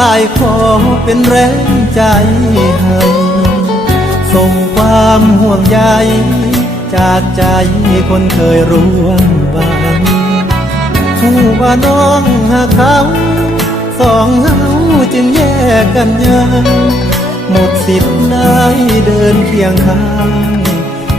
อายขอเป็นแรงใจให้ส่งความห่วงใยจากใจคนเคยร่วมวันผู้ว่าน้องหาเขาสองเฮาจึงแยกกันยังหมดสิทธิ์ได้เดินเคียงข้าง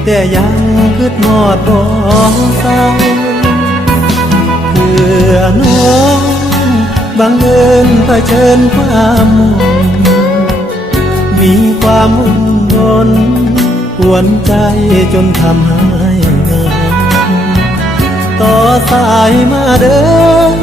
แต่ยังคืดหอดบ่เศร้าเพื่อน้อง บังเอิญเผชิญความมนมีความอุ่นรนกวนใจจนทำให้เงาต่อสายมาเดิน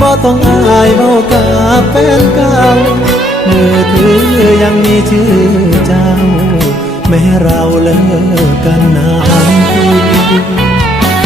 บ่ต้องอายเบากาแฟนเก่ามือถือยังมีชื่อเจ้า แม้เราเลิกกันนานที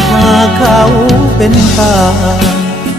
ถ้าเขาเป็นตา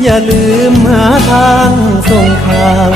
อย่าลืมหาทางส่งข่าว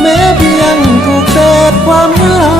แม้เพียงถูกเศษความเหงา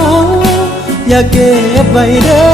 อย่าเก็บไว้เด้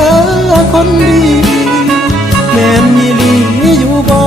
อคนดีแม่นมีลีอยู่บ่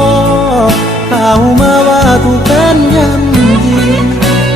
ข่าวมาว่าถูกแฟนย่ำยี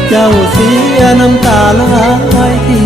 เจ้าเสียน้ำตาลายที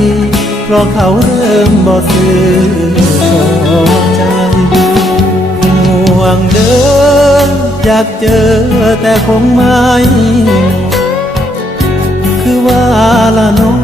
เพราะเขาเริ่มบ่ซื้อใจห่วงเดิน อยากเจอแต่คงไม่คือว่าละน้อง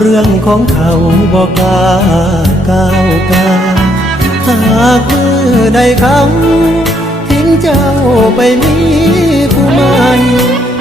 เรื่องของเขาบอกกล้าก้าวกาหากมือใดเขาทิ้งเจ้าไปมีผู้ใหม่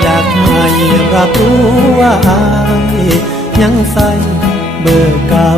อยากให้รับรู้ว่าอายยังใส่เบอร์เก่า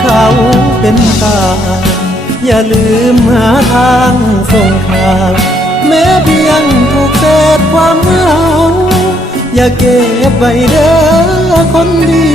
เขาเป็นตา อย่าลืมหาทางส่งข่าวแม้เพียงถูกเศษความเหงาอย่าเก็บไว้เด้อคนดี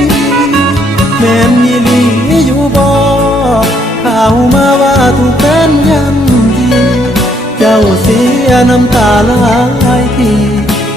แม่นมีลีอยู่บ่ข่าวมาว่าถูกแฟนย่ำยีเจ้าเสียน้ำตาหลายที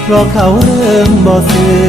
เพราะเขาเริ่มบ่ซื้อ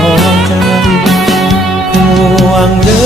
ของใจห่วงเดิน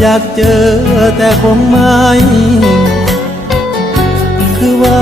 อยากเจอแต่คงไม่คือว่า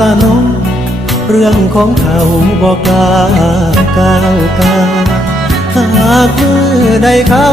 ละน้องเรื่องของเขาบอกกล้าก้าวกาหากมือใดเขา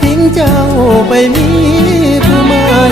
ทิ้งเจ้าไปมีผู้ใหม่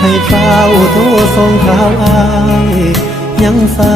ให้เฝ้าโทรส่งข่าวอาย ยังใส่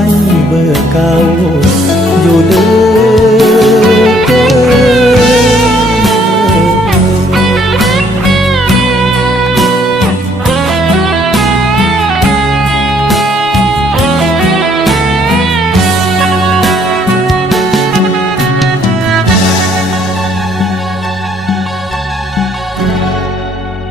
เบอร์เก่า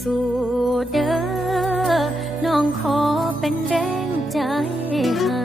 สู่เด้อน้องขอเป็นแรงใจให้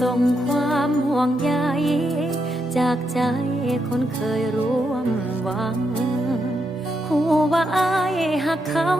ส่งความห่วงใยจากใจคนเคยร่วมหวังหูว่าอายหักเขา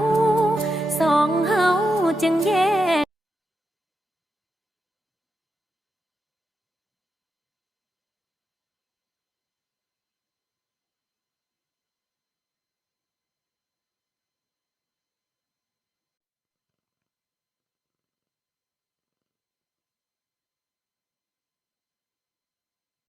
สองเฮาจึงแยก